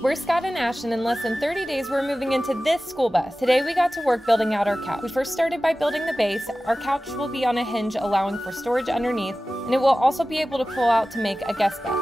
We're Scott and Ash, and in less than 30 days, we're moving into this school bus. Today, we got to work building out our couch. We first started by building the base. Our couch will be on a hinge, allowing for storage underneath, and it will also be able to pull out to make a guest bed.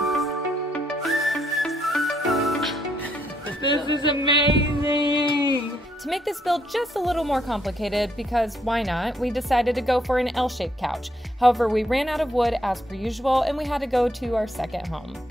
This is amazing! To make this build just a little more complicated, because why not, we decided to go for an L-shaped couch. However, we ran out of wood as per usual, and we had to go to our second home.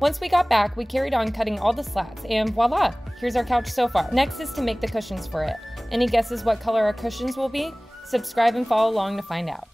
Once we got back, we carried on cutting all the slats, and voila, here's our couch so far. Next is to make the cushions for it. Any guesses what color our cushions will be? Subscribe and follow along to find out.